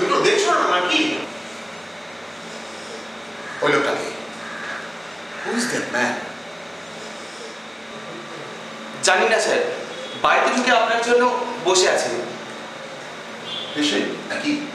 দুটো দেখছ না নাকি ওই লোকটাকে হু ইজ দ্যাট ম্যান জানি না স্যার। বাড়িতে ঢুকে আপনার জন্য বসে আছে। পেশেন্ট নাকি?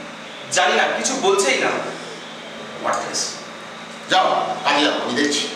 জানি না কিছু বলছেই না। হোয়াট যাও কাজে যাও আমি দেখছি।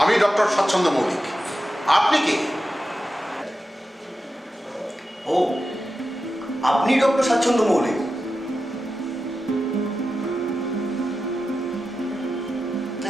আমি ডক্টর স্বচ্ছন্দ মৌলিক। আপনি কে? ও, আপনি ডক্টর স্বাচ্ছন্দ্য মৌলিক।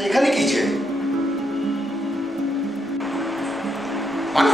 এখানে কি চেন মানে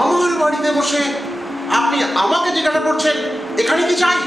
আমার বাড়িতে বসে আপনি আমাকে জিজ্ঞাসা করছেন, এখানে কি চাই?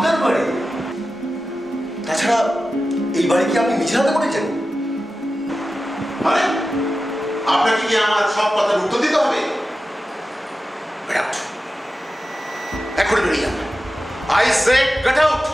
আপনার বাড়ি? তাছাড়া এই বাড়ি কি আপনি নিজের হাতে করেছেন? মানে? আপনাকে কি আমার সব কথার উত্তর দিতে হবে. এখনই বেরিয়ে যান। আই সে গেট আউট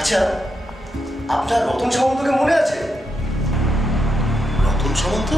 আচ্ছা আপনার রতন সামন্তকে মনে আছে? রতন সামন্ত?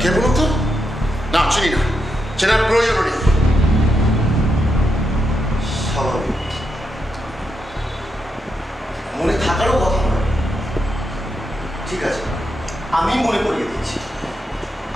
কে বলুন তো না চিনি না চেনার প্রয়োজন নেই স্বাভাবিক। মনে থাকারও কথা নয়। ঠিক আছে আমি মনে করিয়ে দিচ্ছি।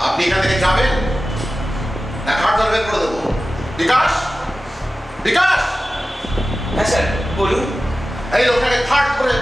আপনি এখান থেকে যাবেন না খাট বের করে দেবো। বিকাশ? বিকাশ? হ্যাঁ স্যার বলুন। এই লোকটাকে থার্ড করে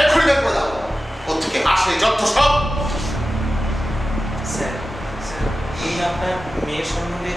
এক্ষুনি বের করে দাও। ওর থেকে আসে যত সব স্যার স্যার উনি আপনার মেয়ের সম্বন্ধে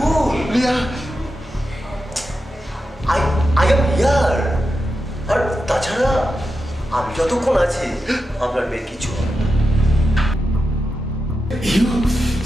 cool Riya I I am here আর তাছাড়া আমি যতক্ষণ আছি আপনার মেয়ে কিছু। ইউ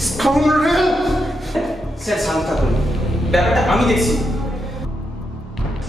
স্কাউন্ডারেল স্যার শান্ত থাকুন। ব্যাপারটা আমি দেখছি।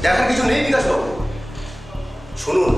দেখার কিছু নেই বিকাশ বাবু। শুনুন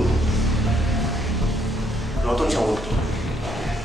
রতন সামন্ত।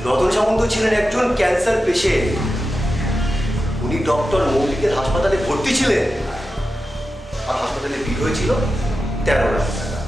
রতন সামন্ত ছিলেন একজন ক্যান্সার পেশেন্ট উনি ডক্টর মৌলিকের হাসপাতালে ভর্তি ছিলেন। আর হাসপাতালে বিল হয়েছিল তেরো লাখ টাকা।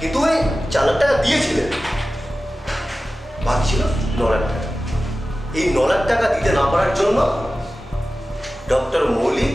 কিন্তু ওই চার লাখ টাকা দিয়েছিলেন। বাকি ছিল ন লাখ টাকা। এই ন লাখ টাকা দিতে না পারার জন্য ডক্টর মৌলিক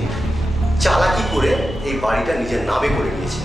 চালাকি করে এই বাড়িটা নিজের নামে করে নিয়েছে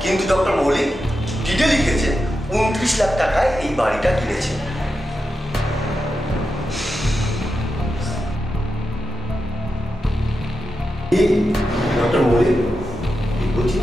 কিন্তু ডক্টর মৌলিক ডিটে লিখেছে উনত্রিশ লাখ টাকায় এই বাড়িটা কিনেছে ডক্টর বলছি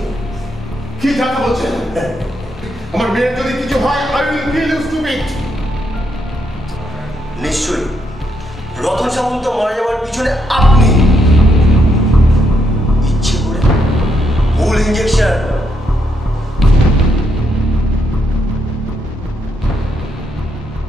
কি কথা বলছেন? আমার মেয়ের যদি কিছু হয় I will kill you stupid নিশ্চয়ই। রতন সামন্ত মারা যাওয়ার পিছনে আপনি ইচ্ছে করে ভুল ইঞ্জেকশন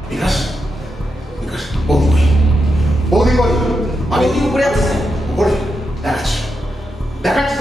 বিকাশ বিকাশ আমি কি উপরে আছে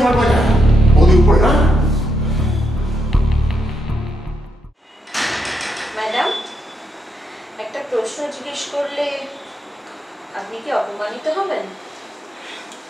উপরে না ম্যাডাম একটা প্রশ্ন জিজ্ঞেস করলে আপনি কি অপমানিত হবেন?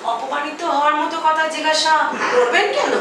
অপমানিত হওয়ার মতো কথা জিজ্ঞাসা করবেন কেন?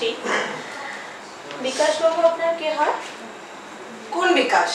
ঠিক বিকাশবাবু আপনার কে হয়? কোন বিকাশ?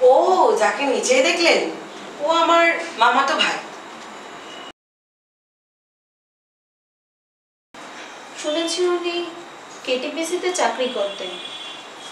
ও যাকে নিচে দেখলেন। ও আমার মামাতো ভাই। শুনেছি উনি কেটিপিসিতে চাকরি করতেন।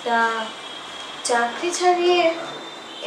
তা চাকরি ছাড়িয়ে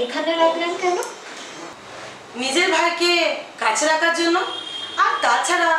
এখানে রাখলেন কেন? নিজের ভাইকে কাছে রাখার জন্য আর তাছাড়া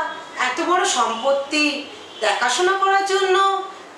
এত বড় সম্পত্তি দেখাশোনা করার জন্য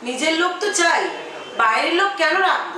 নিজের লোক তো চাই বাইরের লোক কেন রাখব?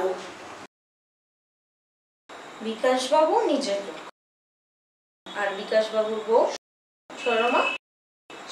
বিকাশবাবু নিজের লোক। আর বিকাশবাবুর বউ সরমা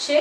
সে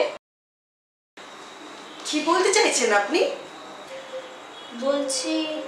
কি বলতে চাইছেন আপনি? বলছি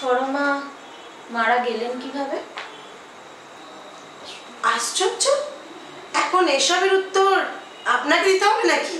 সরমা মারা গেলেন কীভাবে? আশ্চর্য! এখন এসবের উত্তর আপনাকে দিতে হবে নাকি?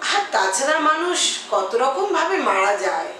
আর তাছাড়া মানুষ কত রকম ভাবে মারা যায়।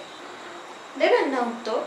দেবেন না উত্তর?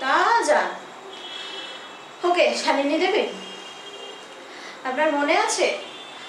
তা যান। ওকে শালিনী দেবেন আপনার মনে আছে?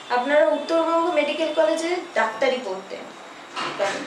আপনারা উত্তরবঙ্গ মেডিকেল কলেজে ডাক্তারি পড়তেন।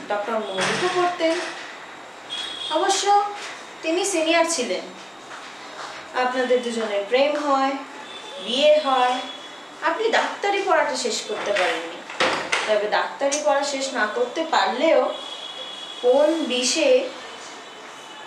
ডক্টর মৌলিকও পড়তেন অবশ্য তিনি সিনিয়র ছিলেন। আপনাদের দুজনের প্রেম হয় বিয়ে হয়। আপনি ডাক্তারি পড়াটা শেষ করতে পারেননি। তবে ডাক্তারি পড়া শেষ না করতে পারলেও কোন বিষে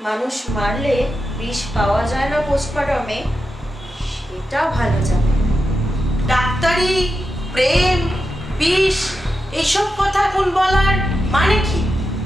মানুষ মারলে বিষ পাওয়া যায় না পোস্টমর্টমে সেটা ভালো জানে ডাক্তারি, প্রেম, বিষ, এইসব কথা এখন বলার? মানে কি?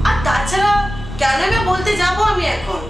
আর তাছাড়া কেন আমি বলতে যাব আমি এখন?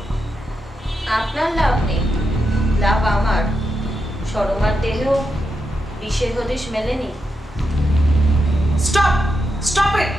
আপনার লাভ নেই। লাভ আমার। সরমার দেহেও বিষের হদিশ মেলেনি। স্টপ! Stop it!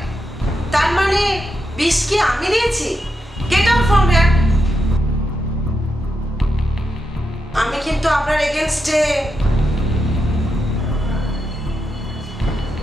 তার মানে বিষ কি আমি দিয়েছি? গেট আউট ফ্রম হিয়ার আমি কিন্তু আপনার এগেনস্টে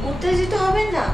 উত্তেজিত হবেন না।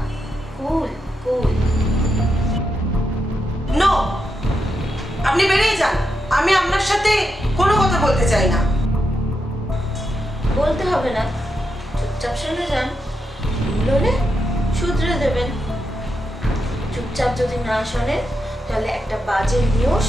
কুল কুল। নো আপনি বেরিয়ে যান। আমি আপনার সাথে কোনো কথা বলতে চাই না। বলতে হবে না। চুপচাপ শুনে যান। হলে শুধরে দেবেন। চুপচাপ যদি না শোনেন তাহলে একটা বাজে নিউজ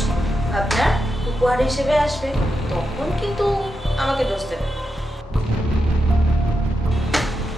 আপনার উপহার হিসেবে আসবে। তখন কিন্তু আমাকে দোষ দেবেন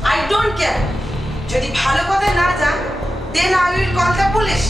আই ডোন্ট কেয়ার যদি ভালো কথা না যান then I will call the police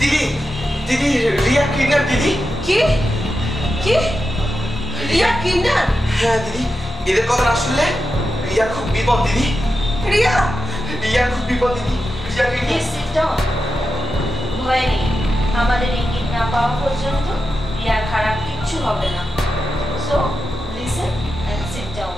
দিদি দিদি রিয়া কিডন্যাপ দিদি। কি? কি? রিয়া কিন্ডার? হ্যাঁ দিদি। এদের কথা না শুনলে রিয়া খুব বিপদ দিদি। রিয়া? রিয়া খুব বিপদ দিদি। রিয়া কিডন্যাপ সিট ডাউন ভয় নেই। আমাদের ইঙ্গিত না পাওয়া পর্যন্ত রিয়ার খারাপ কিচ্ছু হবে না। So listen and sit down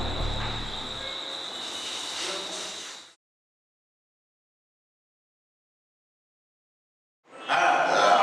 হ্যাঁ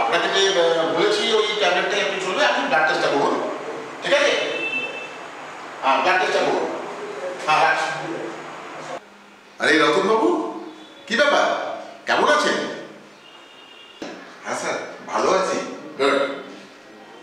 আপনাকে যে আহ, বলেছি ওই ট্যাবলেটটাই আপনি চলবে আপনি ব্লাড টেস্টটা করুন ঠিক আছে হ্যাঁ ব্লাড টেস্টটা করুন হ্যাঁ রাখছি আরে রতনবাবু কি ব্যাপার কেমন আছেন হ্যাঁ স্যার ভালো আছি গুড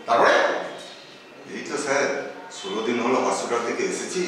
তারপরে এই তো স্যার ষোলো দিন হলো হসপিটাল থেকে এসেছি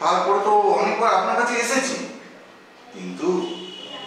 তারপরে তো অনেকবার আপনার কাছে এসেছি কিন্তু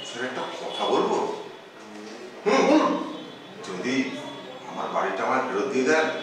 স্যার একটা কথা বলব হুম হুম যদি আমার বাড়িটা আমার ফেরত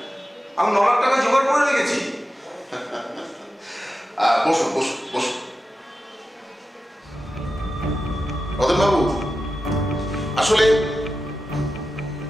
আমি ন লাখ টাকা জোগাড় করে রেখেছি। বসুন বসুন বসুন রতনবাবু আসলে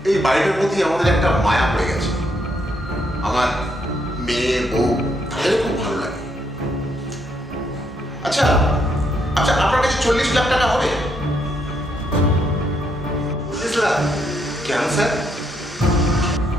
এই বাড়িটার প্রতি আমাদের একটা মায়া পড়ে গেছে। আমার মেয়ে বউ তাদের খুব ভালো লাগে। আচ্ছা আচ্ছা আপনার কাছে চল্লিশ লাখ টাকা হবে? চল্লিশ লাখ? কেন স্যার?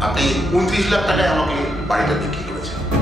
আপনি উনত্রিশ লাখ টাকায় আমাকে বাড়িটা বিক্রি করেছেন।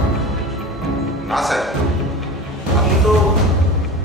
না, স্যার। আমি তো,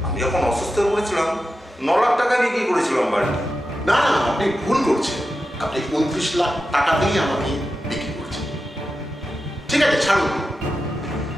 আমি যখন অসুস্থ হয়ে পড়েছিলাম। ন লাখ টাকা বিক্রি করেছিলাম বাড়িটা। না না আপনি ভুল করছেন। আপনি উনত্রিশ লাখ টাকাতেই আমাকে বিক্রি করছেন। ঠিক আছে, ছাড়ুন।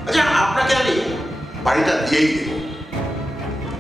আচ্ছা আপনাকে আমি বাড়িটা দিয়েই দেবো।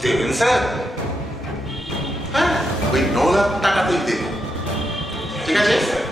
দেবেন, স্যার? হ্যাঁ ওই ন লাখ টাকাতেই দেবো। ঠিক আছে? থ্যাংক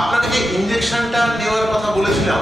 আপনাকে যে ইঞ্জেকশনটা নেওয়ার কথা বলেছিলাম।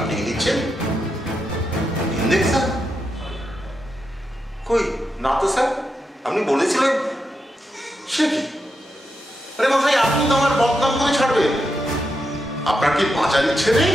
আপনি কি দিচ্ছেন? ইঞ্জেকশন কই, না তো স্যার আপনি বলেছিলেন। সে কি? আরে মশাই, আপনি তো আমার বদনাম করে ছাড়বেন। আপনার কি বাঁচার ইচ্ছে নেই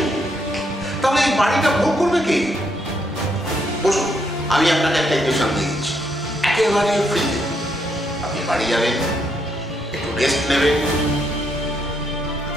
তাহলে এই বাড়িটা ভোগ করবে কি? বসুন, আমি আপনাকে একটা ইঞ্জেকশন দিয়ে দিচ্ছি। একেবারে ফ্রিতে আপনি বাড়ি যাবেন, একটু রেস্ট নেবেন।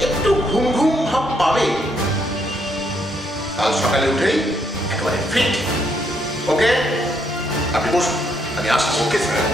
একটু ঘুম ঘুম ভাব পাবে। কাল সকালে উঠেই একেবারে ফিট ওকে? আপনি বসুন আমি আসছি। Okay sir.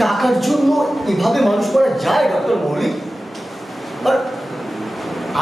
টাকার জন্য এভাবে মানুষ করা যায় ডক্টর মৌলিক? আর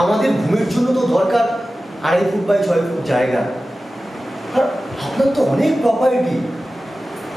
আমাদের ঘুমের জন্য তো দরকার আড়াই ফুট বাই ছয় ফুট জায়গা। আর আপনার তো অনেক প্রপার্টি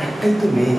একটাই তো মেয়ে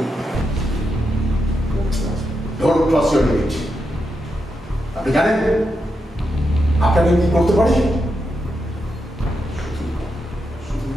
ডোন্ট ক্রস ইউর লিমিট আপনি জানেন? আপনাকে কি করতে পারি?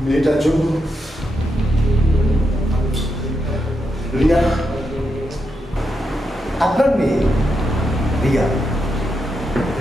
মেয়েটার জন্য। রিয়া, আপনার মেয়ে, রিয়া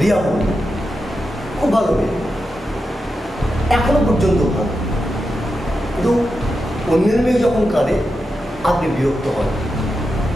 রিয়া খুব ভালো মেয়ে। এখনও পর্যন্ত ভালো। কিন্তু অন্যের মেয়ে যখন কাঁদে, আপনি বিরক্ত হন।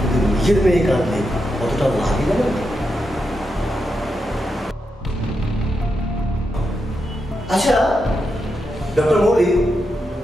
কিন্তু নিজের মেয়ে কাঁদলে কতটা লাগে? জানেন আচ্ছা ডক্টর মৌলিক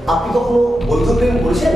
আপনি কখনো বৌদ্ধ প্রেম করেছেন?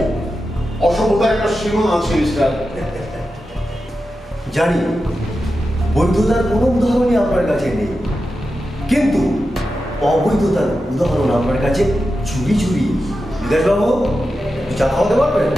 অসভ্যতার একটা সীমা আছে মিস্টার জানি বৈধতার কোনো উদাহরণই আপনার কাছে নেই। কিন্তু অবৈধতার উদাহরণ আপনার কাছে চুরি চুরি বিকাশবাবু চা খাওয়াতে পারবেন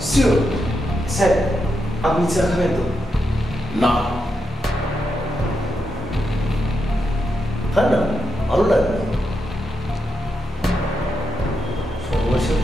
শিওর স্যার আপনি চা খাবেন তো? না। খান না? ভালো লাগবে।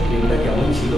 প্রেমটা কেমন ছিল?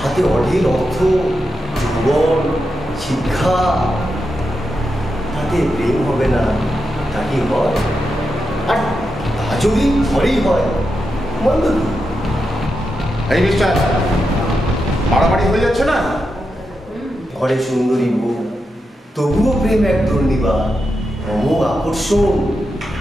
হাতে অঢেল অর্থ যৌবন শিক্ষা, তাতে প্রেম হবে না তা হয় আর তা যদি ঘরেই হয়, মন্দ এই মারামারি হয়ে যাচ্ছে না? ঘরে সুন্দরী বউ তবুও প্রেম এক দুর্নিবা অমোঘ আকর্ষণ।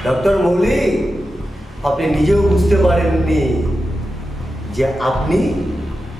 ডক্টর মৌলিক আপনি নিজেও বুঝতে পারেননি যে আপনি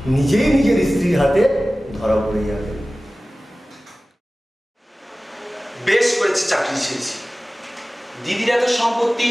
নিজেই নিজের স্ত্রীর হাতে ধরা পড়ে যাবেন। বেশ করেছে চাকরি ছেড়েছি। দিদির এত সম্পত্তি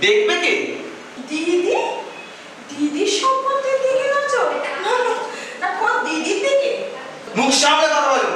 দেখবে কে? দিদি? দিদির সম্পত্তির দিকে নজর না কোন দিদির দিকে? মুখ সামনে কথা বলো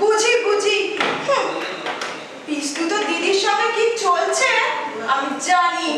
বুঝি বুঝি হুম। পিস্তু তো দিদির সঙ্গে কি চলছে আমি জানি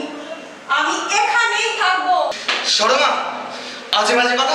আমি এখানেই থাকব। সরমা আজে বাজে কথা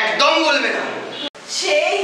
একদম বলবে না। সেই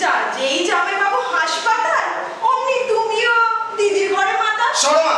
যা যেই যাবে বাবু হাসপাতাল অমনি তুমিও দিদির ঘরে মাতা সরমা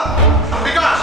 বিকাশ।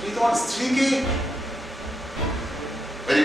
তুই তোমার স্ত্রীকে ভেরি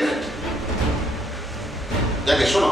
যাকে শোনো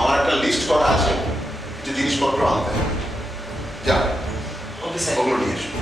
আমার একটা লিস্ট করা আছে। জিনিসপত্র আনতে হবে। যা। ওগুলো নিয়ে এসো।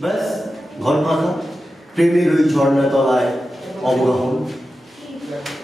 ব্যাস ঘর বাঁধা প্রেমের ওই ঝর্ণা তলায় অবগাহন।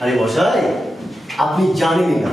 আরে বসাই আপনি জানেনই না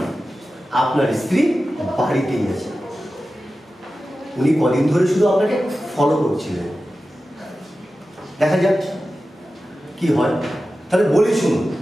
আপনার স্ত্রী বাড়িতেই আছে। উনি কদিন ধরে শুধু আপনাকে ফলো করছিলেন। দেখা যাক কি হয়। তাহলে বলি শুনুন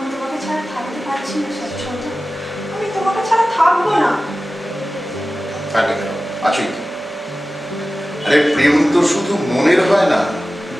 আমি তোমাকে ছাড়া থাকতে পারছি না স্বাচ্ছন্দ্য আমি তোমাকে ছাড়া থাকব না। থাকবে কেন আছোই তো আরে প্রেম তো শুধু মনের হয় না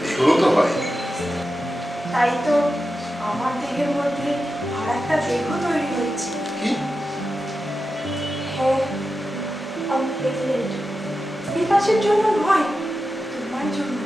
এগুলো তো হয়। তাই তো আমার দেহের মধ্যে আর একটা দেহ তৈরি হয়েছে। কি? হ্যাঁ আমি প্রেগনেন্ট বিকাশের জন্য নয় তোমার জন্য।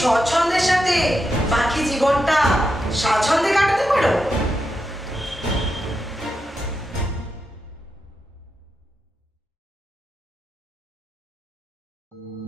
স্বচ্ছন্দের সাথে বাকি জীবনটা স্বাচ্ছন্দ্যে কাটাতে পারো শর্মা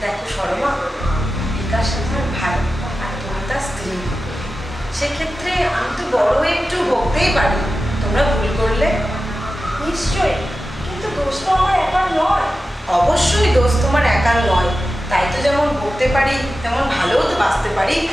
দেখো শর্মা, বিকাশ আমার ভাই আর তুমি তার স্ত্রী। সেক্ষেত্রে আমি তো বড় একটু বকতেই পারি। তোমরা ভুল করলে? নিশ্চয়ই। কিন্তু দোষ তো আমার একার নয়। অবশ্যই দোষ তোমার একার নয়। তাই তো যেমন বকতে পারি, তেমন ভালোও তো বাঁচতে পারি।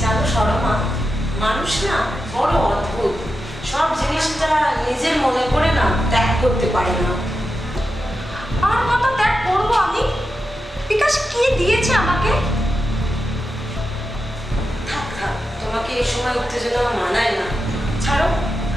জানো সরমা মানুষ না বড় অদ্ভুত। সব জিনিসটা নিজের মনে করে না, ত্যাগ করতে পারে না। আর কত ত্যাগ করব আমি? বিকাশ কি দিয়েছে আমাকে? থাক থাক, তোমাকে এই সময় উত্তেজনা মানায় না। ছাড়ো,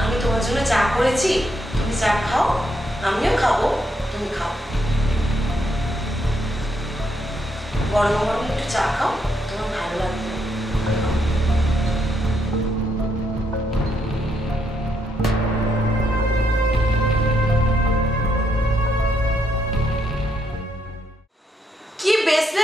আমি তোমার জন্য চা করেছি, তুমি চা খাও, আমিও খাব, তুমি খাও। গরম গরম একটু চা খাও, তোমার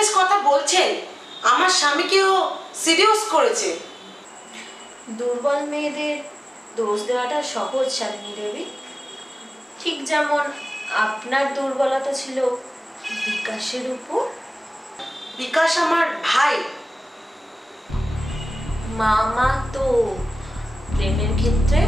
বেসলেস কথা বলছেন আমার স্বামীকেও সিরিয়াস করেছে। দুর্বল মেয়েদের দোষ দেওয়াটা সহজ শালিনী দেবী। ঠিক যেমন আপনার দুর্বলতা ছিল বিকাশের উপর। বিকাশ আমার ভাই। মামা তো প্রেমের ক্ষেত্রে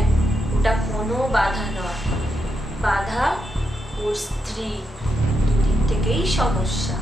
ওটা কোনো বাধা নয়। বাধা ওর স্ত্রী দুদিক থেকেই সমস্যা।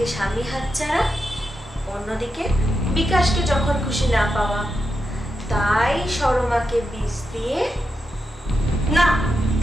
একদিকে স্বামী হাতছাড়া অন্যদিকে বিকাশকে যখন খুশি না পাওয়া তাই সরমাকে বিষ দিয়ে না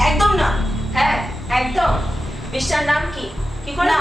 একদম না। হ্যাঁ একদম। বিষটার নাম কি? কি করে না।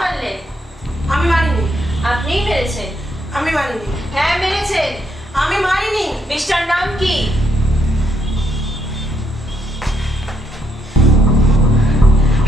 আমি মানিনি আপনিই মেরেছেন। আমি মানিনি হ্যাঁ মেরেছেন। আমি মানিনি বিষটার নাম কি?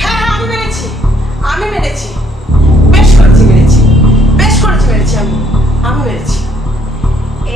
হ্যাঁ হ্যাঁ আমি মেরেছি। আমি মেরেছি। মেরেছি আমি আমি মেরেছি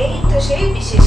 এই তো সেই বিশেষ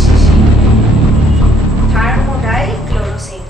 থার্মোডাই ক্লোরোসিন।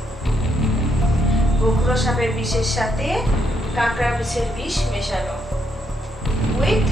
গোখরো সাপের বিষের সাথে কাঁকড়া বিষের বিষ মেশানো। With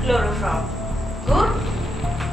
chloroform. Good,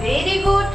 very good.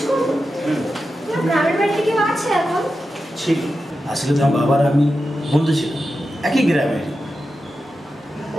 তোমার গ্রামের বাড়িতে কেউ আছে এখন? ছিল। আসলে তোমার বাবার আমি বন্ধু ছিল একই গ্রামের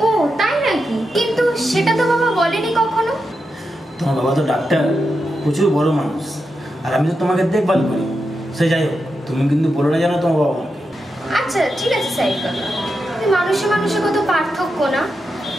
ও তাই নাকি? কিন্তু সেটা তো বাবা বলেনি কখনো? তোমার বাবা তো ডাক্তার প্রচুর বড় মানুষ। আর আমি তো তোমাকে দেখভাল করি। সে যাই হোক তুমি কিন্তু বলো না জানো তোমার বাবা আচ্ছা ঠিক আছে সাইড কাকা কিন্তু মানুষে মানুষে কত পার্থক্য না?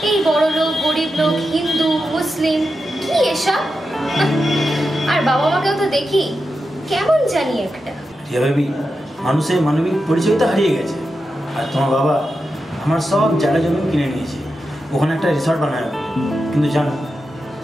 এই বড় লোক গরিব লোক হিন্দু মুসলিম কি এসব? আর বাবা মাকেও তো দেখি। কেমন জানি একটা। রিয়া ভাবি মানুষের মানবিক পরিচয় তো হারিয়ে গেছে। আর তোমার বাবা আমার সব জায়গা জমি কিনে নিয়েছে। ওখানে একটা রিসর্ট বানায় কিন্তু জানো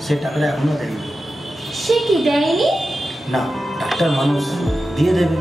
সে টাকাটা এখনও দেয়নি। সে কি দেয়নি? না ডাক্তার মানুষ দিয়ে দেবে।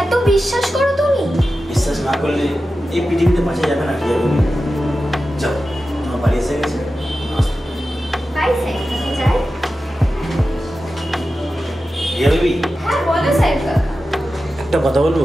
এত বিশ্বাস করো তুমি। বিশ্বাস না করলে এই পৃথিবীতে বাঁচা যাবে না রিয়া ভাবি। যাও তোমার বাড়ি এসে গেছে যাই। হ্যাঁ বলো কাকা। একটা কথা বলব?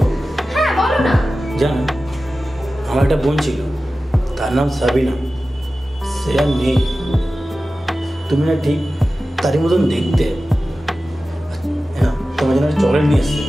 হ্যাঁ বলো না। জানো আমার একটা বোন ছিল তার নাম সাবিনা। সে আর নেই তুমি না ঠিক তারই মতন দেখতে। হ্যাঁ তোমার জন্য চলেন নিয়ে এসছি।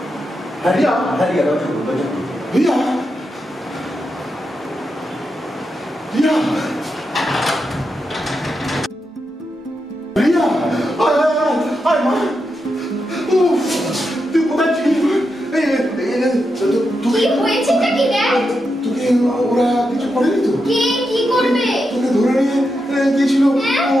গিয়েছিল হ্যাঁ ও,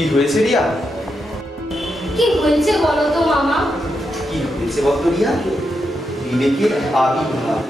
কি হয়েছে রিয়া? কি হয়েছে বলো তো মামা? কি হয়েছে বলো রিয়া? বিবেকের আবির্ভাব।